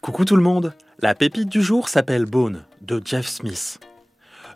Coucou tout le monde, la pépite du jour s'appelle Bone de Jeff Smith.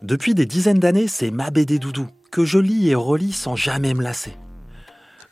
Depuis des dizaines d'années, c'est ma BD doudou que je lis et relis sans jamais me lasser.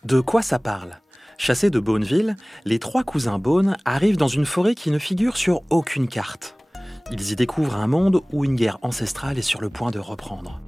De quoi ça parle? Chassés de Bonneville, les trois cousins Bone arrivent dans une forêt qui ne figure sur aucune carte. Ils y découvrent un monde où une guerre ancestrale est sur le point de reprendre.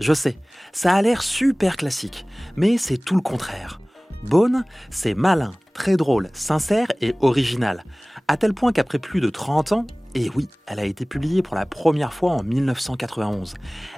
Je sais, ça a l'air super classique, mais c'est tout le contraire. Bone, c'est malin, très drôle, sincère et original, à tel point qu'après plus de 30 ans, et oui, elle a été publiée pour la première fois en 1991,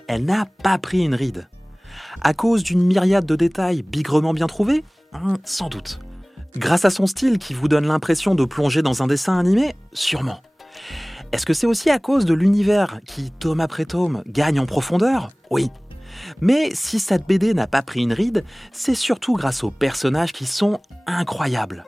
elle n'a pas pris une ride. À cause d'une myriade de détails bigrement bien trouvés Hum, Sans doute. Grâce à son style qui vous donne l'impression de plonger dans un dessin animé Sûrement. Est-ce que c'est aussi à cause de l'univers qui, tome après tome, gagne en profondeur? Oui. Mais si cette BD n'a pas pris une ride, c'est surtout grâce aux personnages qui sont incroyables.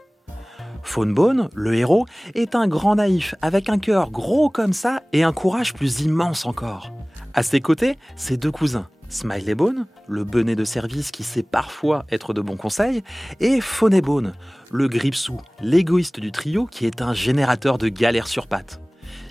Fawnbone, le héros, est un grand naïf avec un cœur gros comme ça et un courage plus immense encore. À ses côtés, ses deux cousins, Smiley Bone, le benet de service qui sait parfois être de bons conseils, et Bone, le gripsou, l'égoïste du trio qui est un générateur de galères sur pattes.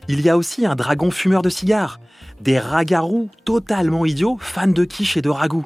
Il y a aussi un dragon fumeur de cigares, des ragarous totalement idiots, fans de quiche et de ragoût.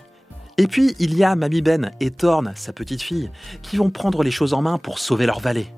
Et puis il y a Mamie Ben et Thorn, sa petite fille, qui vont prendre les choses en main pour sauver leur vallée.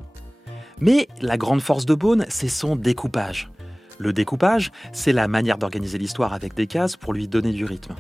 Mais la grande force de Bone, c'est son découpage. Le découpage, c'est la manière d'organiser l'histoire avec des cases pour lui donner du rythme.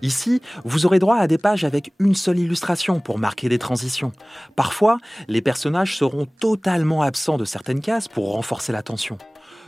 Ici, vous aurez droit à des pages avec une seule illustration pour marquer des transitions. Parfois, les personnages seront totalement absents de certaines cases pour renforcer l'attention.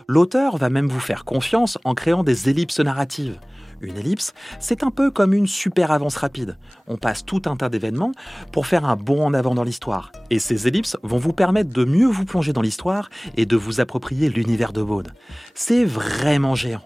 L'auteur va même vous faire confiance en créant des ellipses narratives. Une ellipse, c'est un peu comme une super avance rapide. On passe tout un tas d'événements pour faire un bond en avant dans l'histoire. Et ces ellipses vont vous permettre de mieux vous plonger dans l'histoire et de vous approprier l'univers de Baude. C'est vraiment géant.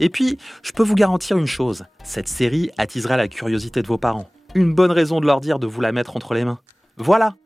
Et puis, je peux vous garantir une chose, cette série attisera la curiosité de vos parents. Une bonne raison de leur dire de vous la mettre entre les mains. Voilà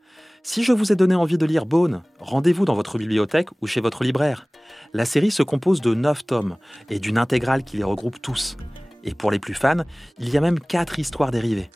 Si je vous ai donné envie de lire Bone, rendez-vous dans votre bibliothèque ou chez votre libraire. La série se compose de 9 tomes et d'une intégrale qui les regroupe tous. Et pour les plus fans, il y a même 4 histoires dérivées.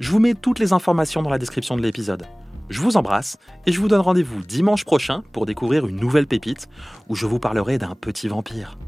Je vous mets toutes les informations dans la description de l'épisode. Je vous embrasse et je vous donne rendez-vous dimanche prochain pour découvrir une nouvelle pépite où je vous parlerai d'un petit vampire.